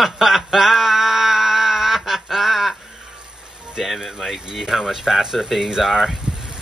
Damn it, Mikey. How much faster things are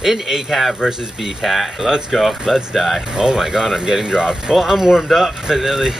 in A-Cat versus B-Cat. Let's go. Let's die. Oh my god, I'm getting dropped. Well, I'm warmed up. Finally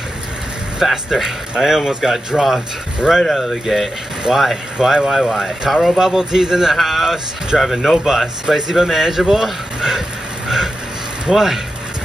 faster. I almost got dropped right out of the gate. Why? Why, why, why? Taro bubble tea's in the house. Driving no bus. Spicy but manageable. What?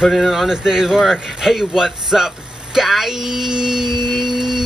Putting in an honest day's work. Hey, what's up, guys?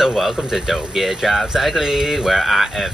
So welcome to Don't Get Dropped Cycling, where I am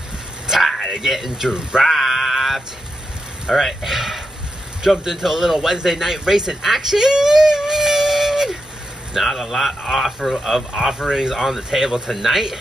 tired of getting dropped. All right, jumped into a little Wednesday night racing action. Not a lot offer of offerings on the table tonight,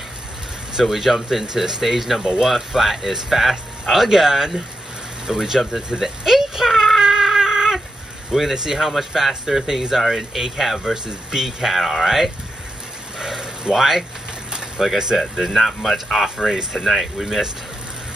so we jumped into stage number one. Flat is fast again, but we jumped into the A-Cat. We're gonna see how much faster things are in A-Cat versus B-Cat. All right. Why? Like I said, there's not much offerings tonight. We missed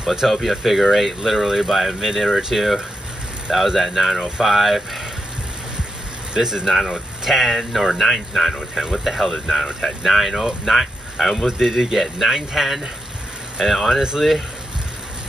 Watopia figure eight literally by a minute or two. That was at 905. This is 9010 or 9 9010. What the hell is 9010? 909. I almost did it again. 910. And honestly,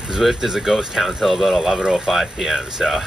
Zwift is a ghost town till about 11:05 p.m. So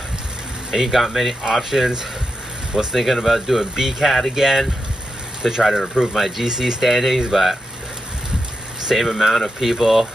ain't got many options. Was thinking about doing BCAT again to try to improve my GC standings, but same amount of people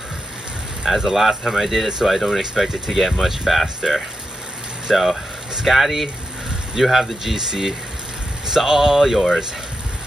as the last time I did it, so I don't expect it to get much faster. So, Scotty, you have the GC. It's all yours.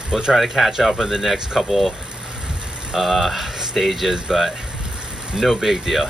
We'll try to catch up in the next couple uh, stages, but no big deal.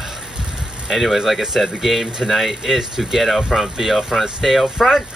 Anyways, like I said, the game tonight is to get out front, be out front, stay out front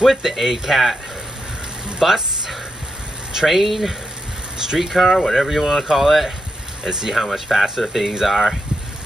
with the A-Cat bus, train, streetcar, whatever you want to call it, and see how much faster things are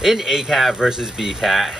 in A-Cat versus B-Cat.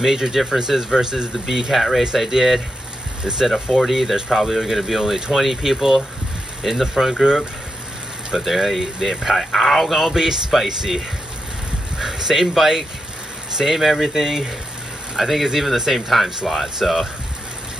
Major differences versus the B-Cat race I did. Instead of 40, there's probably going to be only 20 people in the front group, but they're, they're probably all to be spicy. Same bike, same everything. I think it's even the same time slot, so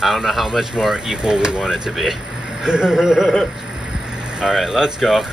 I don't know how much more equal we want it to be. All right, let's go.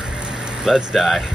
Let's die.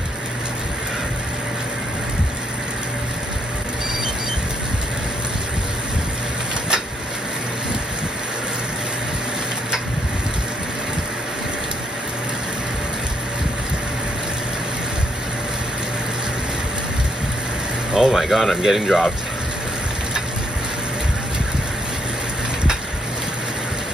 My god, I'm getting dropped.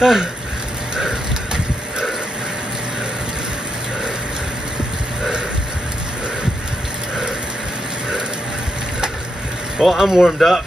Well, I'm warmed up.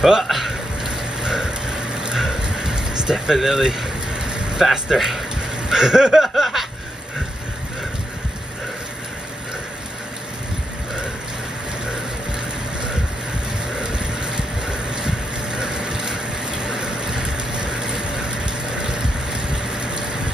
Well, it's definitely faster.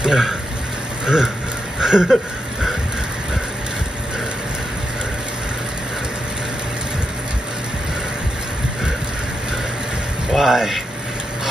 Yeah.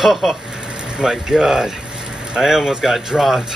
Oh my god. I almost got dropped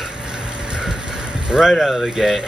right out of the gate.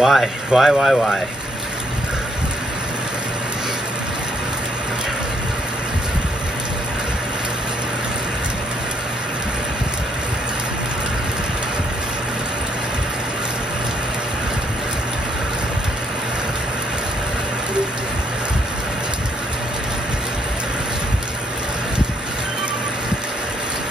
Why? Why, why, why?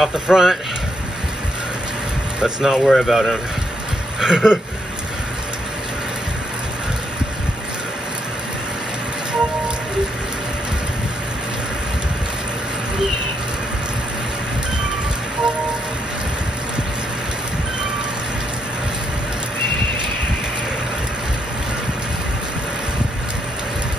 Off the front. Let's not worry about him.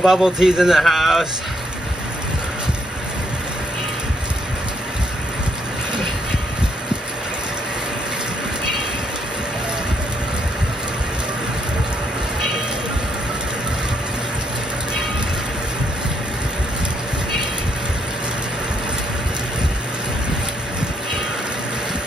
Bubble tea's in the house.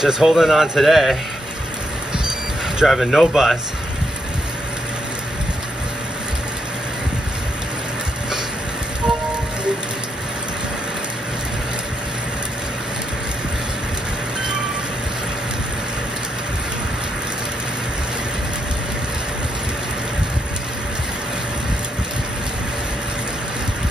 Just holding on today. Driving no bus.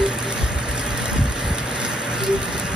Thank you.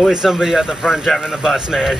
Always somebody at the front driving the bus, man.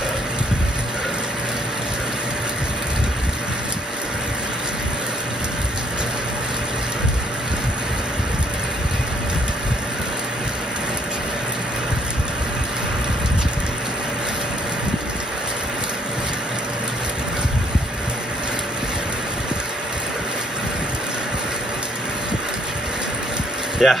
Yeah,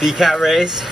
BCAT race.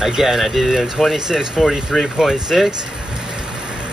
Again, I did it in 2643.6,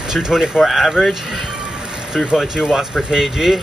224 average, 3.2 watts per kg,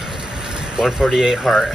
148 heart.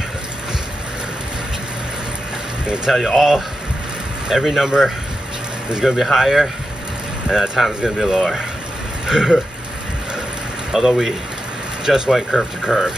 I can tell you all, every number is to be higher, and that time is to be lower. Although we just went curve to curve.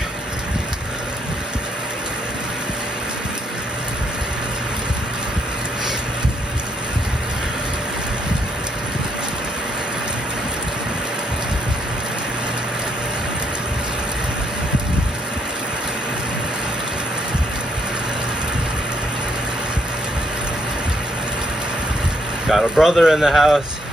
Got a brother in the house.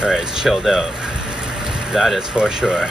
Alright, it's chilled out. That is for sure.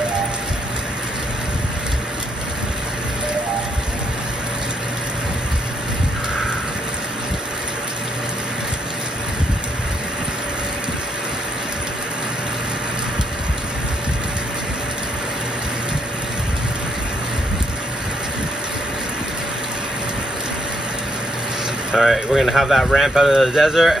We're gonna have that ramp out of the desert,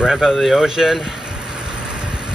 ramp out of the ocean.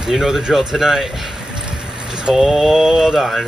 You know the drill tonight. Just hold on.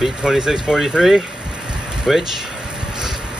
Beat 2643, which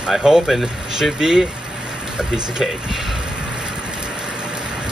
I hope and should be a piece of cake.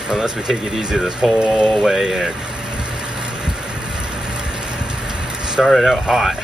Unless we take it easy this whole way in. Started out hot.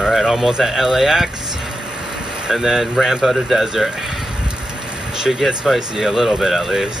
All right, almost at LAX, and then ramp out of desert. Should get spicy a little bit at least.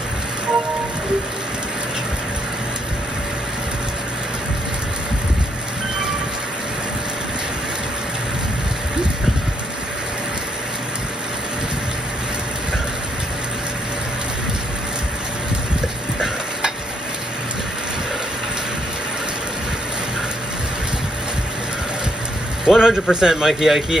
100% Mikey Ikey.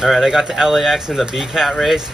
All right, I got to LAX in the B-Cat race,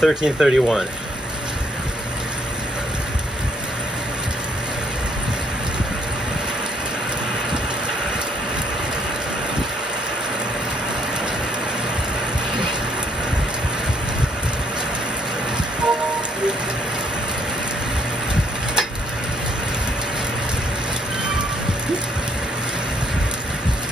1331.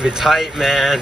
Gonna be tight, man.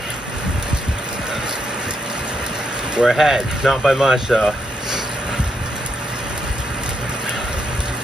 We're ahead, not by much though.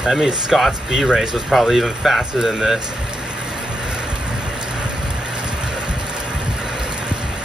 That means Scott's B race was probably even faster than this.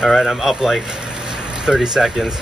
All right, I'm up like 30 seconds.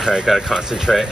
All right, gotta concentrate.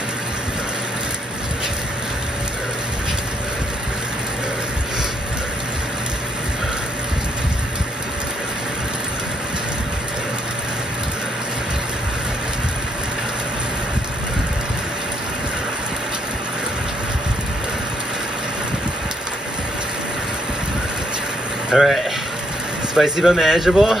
Spicy but manageable.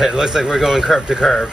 It looks like we're going curb to curb.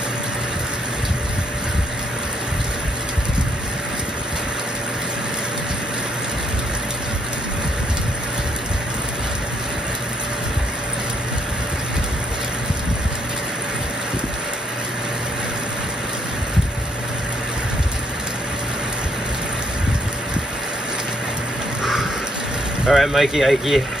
All right, Mikey, Ikey.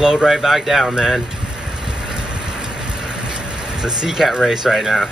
Slowed right back down, man. It's a C-Cat race right now.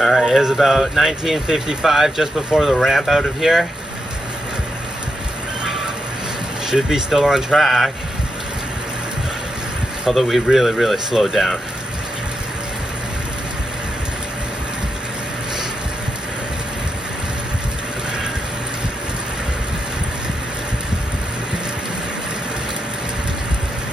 All right, it is about 1955, just before the ramp out of here. Should be still on track. Although we really, really slowed down.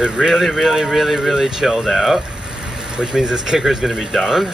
It really, really, really, really chilled out, which means this kicker is going to be done.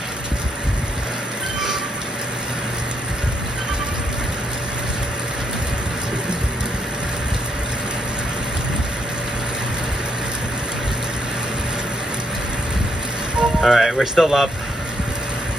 All right, we're still up.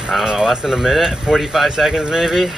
I don't know, less than a minute, 45 seconds maybe.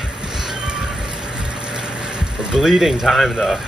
We're bleeding time though.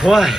What?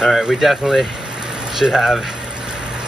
All right, we definitely should have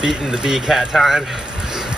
beaten the B-cat time.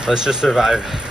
Let's just survive.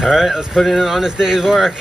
All right, let's put in on this day's work.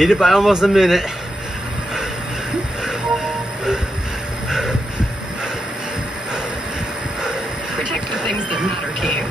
Beat it by almost a minute. Protect the things that matter to you.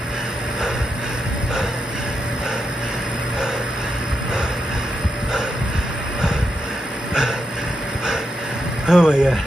Oh my god.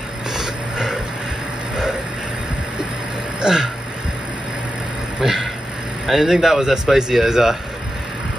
I didn't think that was as spicy as uh,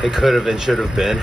it could have and should have been.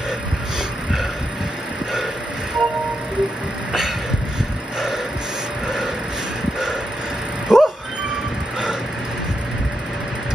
All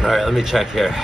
right, let me check here.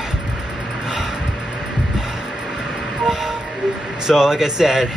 So, like I said,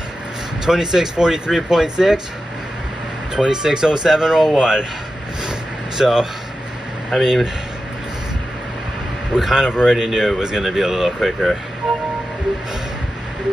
2643.6. 260701. So, I mean, we kind of already knew it was going to be a little quicker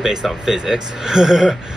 based on physics.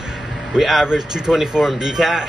we averaged 224 in BCAT,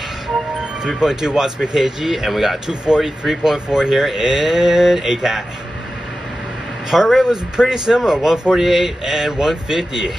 3.2 watts per kg, and we got 240, 3.4 here in ACAT. Heart rate was pretty similar, 148 and 150.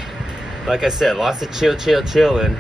Like I said, lots of chill, chill, chilling.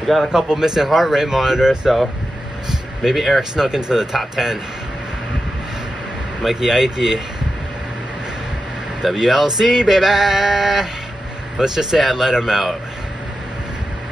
We got a couple missing heart rate monitors, so maybe Eric snuck into the top 10. Mikey Ikey. WLC, baby! Let's just say I let him out.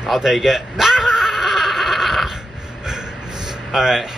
I'll take it. Ah! Alright.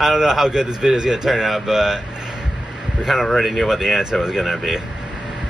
I don't know how good this video is going to turn out, but we kind of already knew what the answer was going to be.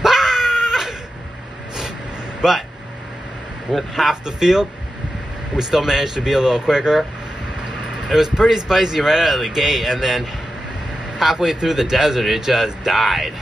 Ah! But, with half the field, we still managed to be a little quicker. It was pretty spicy right out of the gate, and then halfway through the desert, it just died.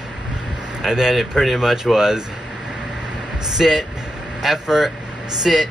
And then it pretty much was sit, effort, sit,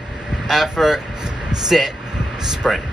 effort, sit, sprint.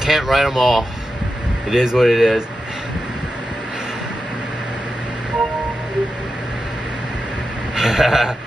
Can't write them all. It is what it is.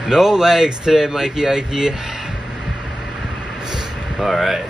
No legs today, Mikey Ikey. All right.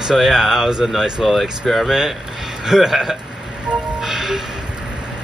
So yeah, that was a nice little experiment.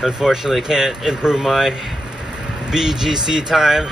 Unfortunately, can't improve my BGC time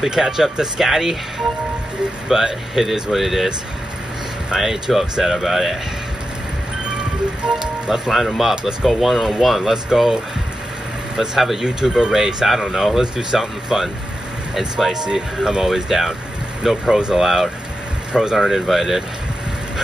to catch up to Scotty, but it is what it is. I ain't too upset about it. Let's line them up. Let's go one on one. Let's go. Let's have a YouTuber race. I don't know. Let's do something fun and spicy. I'm always down. No pros allowed. Pros aren't invited.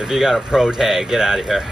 if you got a pro tag, get out of here.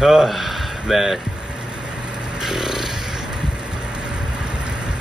Oh, man.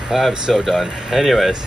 I'm so done. Anyways,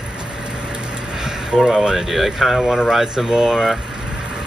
what do I want to do? I kind of want to ride some more,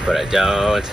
but I don't.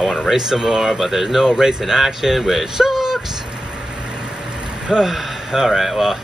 I want to race some more, but there's no race in action, which sucks. All right, well,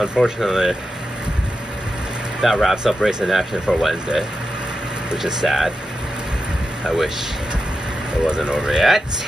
unfortunately, that wraps up race in action for Wednesday, which is sad. I wish it wasn't over yet.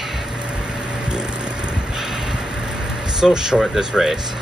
So short this race.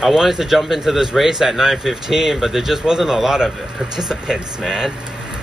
I wanted to jump into this race at 9:15, but there just wasn't a lot of participants, man.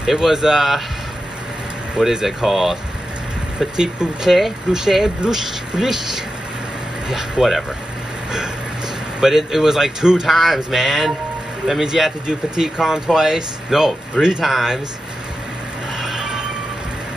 It was uh, what is it called? Petit bouquet, blouche, blouche. Yeah, whatever. But it, it was like two times, man. That means you have to do petit con twice. No, three times.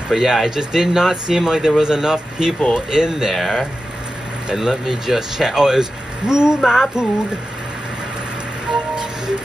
But yeah, it just did not seem like there was enough people in there. And let me just check. Oh, it was Woo My Poon.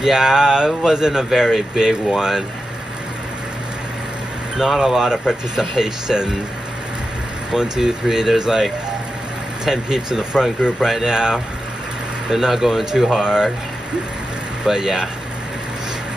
Yeah, it wasn't a very big one. Not a lot of participation. One, two, three. There's like 10 peeps in the front group right now. They're not going too hard. But yeah.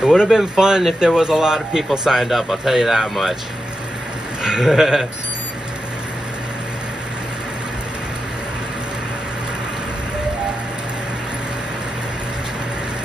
It would have been fun if there was a lot of people signed up, I'll tell you that much.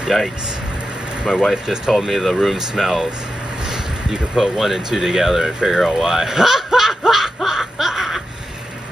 Yikes. My wife just told me the room smells. You can put one and two together and figure out why.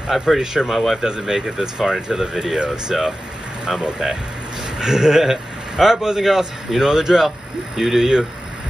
I'm pretty sure my wife doesn't make it this far into the video, so I'm okay. Alright, boys and girls, you know the drill. You do you.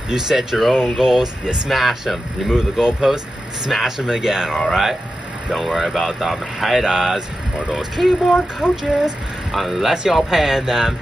You set your own goals, you smash them. You move the goalpost, smash them again, alright? Don't worry about them haters or those keyboard coaches unless y'all paying them.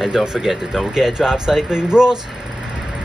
And don't forget the don't get drop cycling rules.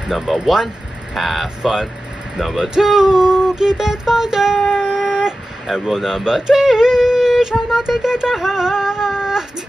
Number one, have fun. Number two, keep it spicy. And rule number three, try not to get dropped.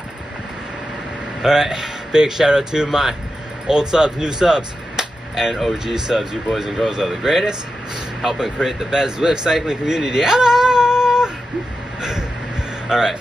Alright, big shout out to my old subs, new subs, and OG subs. You boys and girls are the greatest. Helping create the best Zwift cycling community ever! Alright,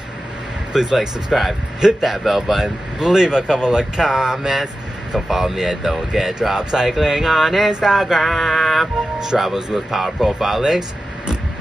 please like, subscribe, hit that bell button, leave a couple of comments. Come follow me at Don't Get Drop Cycling on Instagram. Strava's Zwift Power Profile links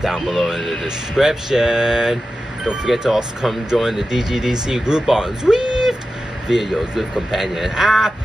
down below in the description. Don't forget to also come join the DGDC group on Zwift via your Zwift Companion app.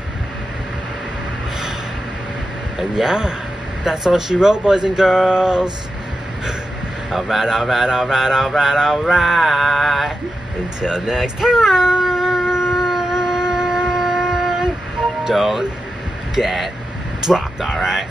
And yeah, that's all she wrote, boys and girls. Alright, alright, alright, alright, alright. Until next time. Don't get dropped, alright?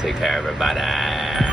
Take care, everybody. Ah!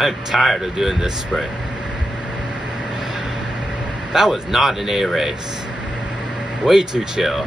I'm tired of doing this sprint. That was not an A race. Way too chill.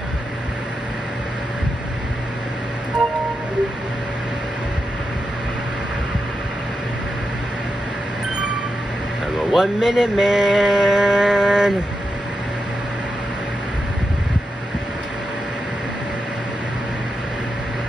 I'm a one minute man.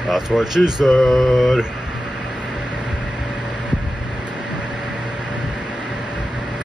That's what she said.